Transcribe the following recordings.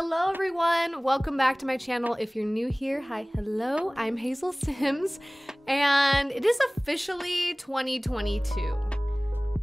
Hello everyone, welcome back to my channel. If you're new here, hi, hello, I'm Hazel Sims, and it is officially 2022.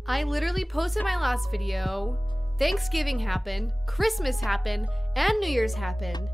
I literally posted my last video, Thanksgiving happened, Christmas happened, and New Year's happened,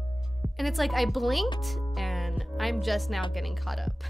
and it's like I blinked and I'm just now getting caught up.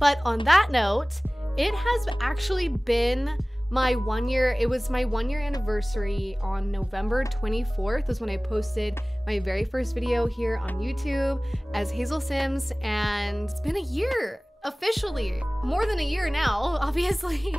But on that note, it has actually been my one year it was my one year anniversary on november 24th was when i posted my very first video here on youtube as hazel sims and it's been a year officially. More than a year now obviously.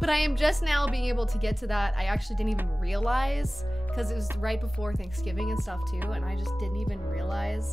But i am just now being able to get to that. I actually didn't even realize because it was right before thanksgiving and stuff too and i just didn't even realize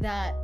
that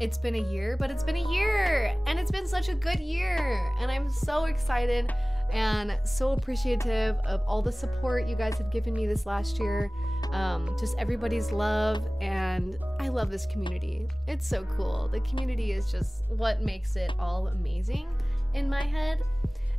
it's been a year but it's been a year and it's been such a good year and i'm so excited and so appreciative of all the support you guys have given me this last year. Um, just everybody's love, and I love this community. It's so cool. The community is just what makes it all amazing in my head.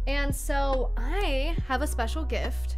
And so I have a special gift.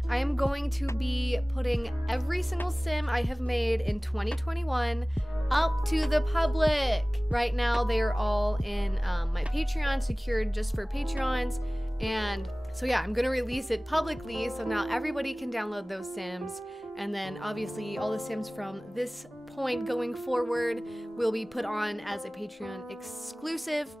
I am going to be putting every single sim I have made in 2021 up to the public. Right now, they are all in um, my Patreon, secured just for Patreons. And so yeah, I'm gonna release it publicly so now everybody can download those Sims. And then obviously all the Sims from this point going forward will be put on as a Patreon exclusive.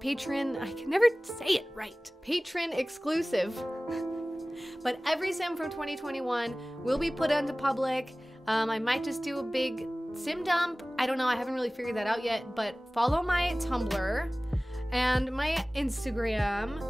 Patron, I can never say it right. Patron exclusive. but every sim from 2021 will be put onto public. Um, I might just do a big sim dump. I don't know, I haven't really figured that out yet, but follow my Tumblr and my Instagram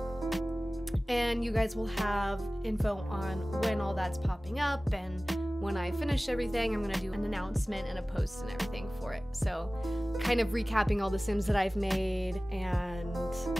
and you guys will have info on when all that's popping up and when I finish everything, I'm gonna do an announcement and a post and everything for it. So, kind of recapping all the Sims that I've made, and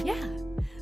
yeah.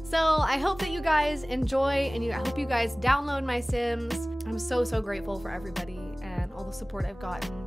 So, I hope that you guys enjoy and you, I hope you guys download my Sims. I'm so, so grateful for everybody and all the support I've gotten.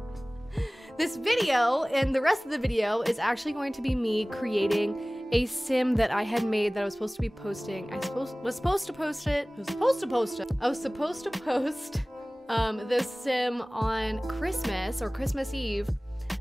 This video and the rest of the video is actually going to be me creating a sim that I had made that I was supposed to be posting. I supposed was supposed to post it. I was supposed to post it. I was supposed to post um, this sim on Christmas or Christmas Eve,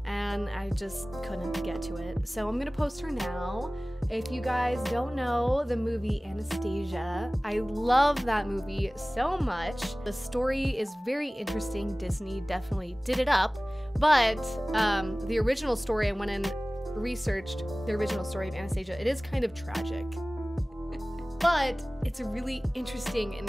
and I just couldn't get to it. So I'm gonna post her now. If you guys don't know the movie Anastasia, I love that movie so much. The story is very interesting. Disney definitely did it up, but um, the original story I went and researched the original story of Anastasia, it is kind of tragic. but it's a really interesting and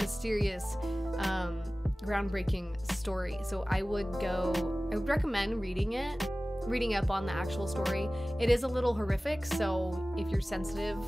mysterious, um, groundbreaking story. So I would go, I would recommend reading it, reading up on the actual story. It is a little horrific, so if you're sensitive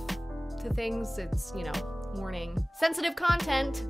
to things, it's, you know, warning. Sensitive content.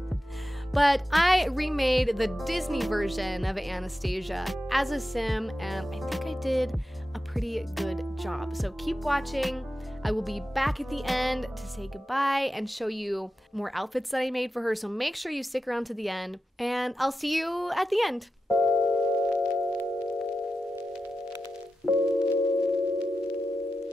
But I remade the Disney version of Anastasia as a sim, and I think I did a pretty good job. So keep watching. I will be back at the end to say goodbye and show you more outfits that I made for her. So make sure you stick around to the end, and I'll see you at the end.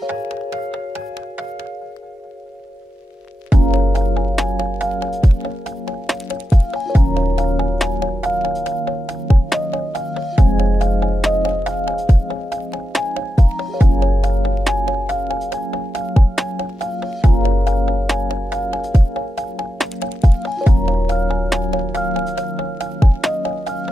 you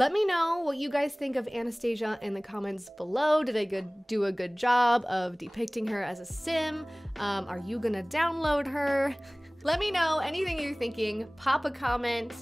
Let me know what you guys think of Anastasia in the comments below. Did I good, do a good job of depicting her as a sim? Um, are you gonna download her? Let me know anything you're thinking. Pop a comment.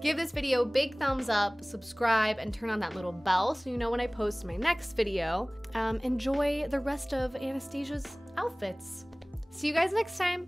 Give this video a big thumbs up, subscribe, and turn on that little bell so you know when I post my next video. Um, enjoy the rest of Anastasia's outfits. See you guys next time.